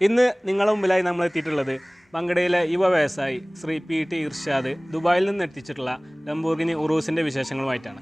ഇന്ന് നിങ്ങളുടെ മുമ്പിലായി നമ്മൾ എത്തിയിട്ടുള്ളത് പങ്കടയിലെ യുവ വ്യവസായി ശ്രീ പി ടി ഇർഷാദ് ദുബായിൽ നിന്ന് എത്തിച്ചിട്ടുള്ള ലംബോർഗിനി ഉറൂസിന്റെ വിശേഷങ്ങളുമായിട്ടാണ്.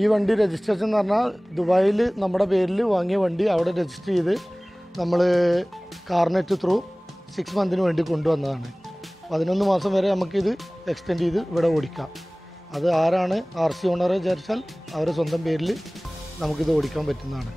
ഈ വണ്ടി രജിസ്ട്രേഷൻ എന്ന് പറഞ്ഞാൽ ദുബായിൽ നമ്മുടെ പേരിൽ വാങ്ങിയ വണ്ടി അവിടെ രജിസ്റ്റർ ചെയ്ത് നമ്മൾ കാർനെറ്റ് ത്രൂ സിക്സ് മന്തിന് വേണ്ടി കൊണ്ടുവന്നതാണ്. പതിനൊന്ന് മാസം വരെ നമുക്കിത് എക്സ്റ്റെൻഡ് ചെയ്ത് ഇവിടെ ഓടിക്കാം. അത് ആരാണ് ആർ സി ഓണറെ വിചാരിച്ചാൽ അവരുടെ സ്വന്തം പേരിൽ നമുക്കിത് ഓടിക്കാൻ പറ്റുന്നതാണ്.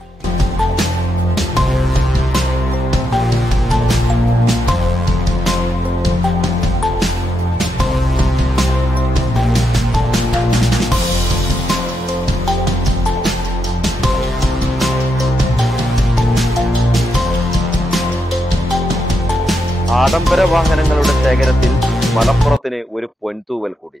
ആഡംബര വാഹനങ്ങളുടെ ശേഖരത്തിൽ മലപ്പുറത്തിന് ഒരു പൊൻതൂവൽ കൂടി.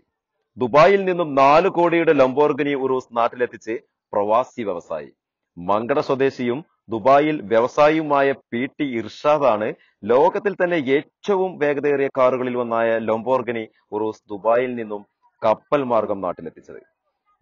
ദുബായിൽ നിന്നും നാല് കോടിയുടെ ലംബോർഗിനി ഉറൂസ് നാട്ടിലെത്തിച്ച് പ്രവാസി വ്യവസായി. മങ്കട സ്വദേശിയും ദുബായിൽ വ്യവസായിയുമായ പി ടി ഇർഷാദാണ് ലോകത്തിൽ തന്നെ ഏറ്റവും വേഗതയേറിയ കാറുകളിൽ ഒന്നായ ലംബോർഗിനി ഉറൂസ് ദുബായിൽ നിന്നും കപ്പൽ മാർഗം നാട്ടിലെത്തിച്ചത്.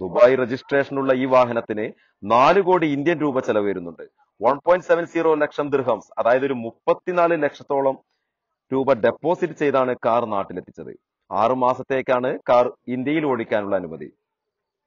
ദുബായ് രജിസ്ട്രേഷനുള്ള ഈ വാഹനത്തിന് നാല് കോടി ഇന്ത്യൻ രൂപ ചെലവ് വരുന്നുണ്ട് one point seven zero lakh dirhams അതായത് ഒരു മുപ്പത്തിനാല് ലക്ഷത്തോളം രൂപ ഡെപ്പോസിറ്റ് ചെയ്താണ് കാർ നാട്ടിലെത്തിച്ചത്. ആറു മാസത്തേക്കാണ് കാർ ഇന്ത്യയിൽ ഓടിക്കാനുള്ള അനുമതി.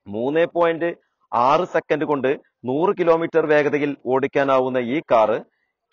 മൂന്ന് പോയിന്റ് ആറ് സെക്കൻഡ് കൊണ്ട് നൂറ് കിലോമീറ്റർ വേഗതയിൽ ഓടിക്കാനാവുന്ന ഈ കാറ്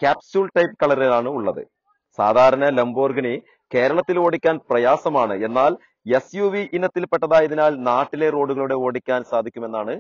ക്യാപ്സ്യൂൾ ടൈപ്പ് കളറിലാണ് ഉള്ളത്. സാധാരണ ലംബോർഗിനി കേരളത്തിൽ ഓടിക്കാൻ പ്രയാസമാണ്. എന്നാൽ എസ് യു വി ഇനത്തിൽപ്പെട്ടതായതിനാൽ നാട്ടിലെ റോഡുകളുടെ ഓടിക്കാൻ സാധിക്കുമെന്നാണ്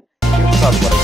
പറയുന്നത്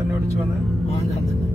കൊച്ചിയിൽ വിളിച്ചു വന്നത് ആ ഞാൻ തന്നെ.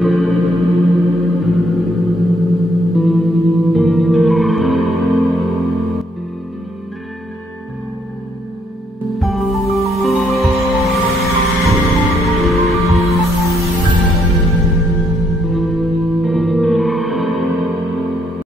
thank ഉണ്ടായിരുന്നു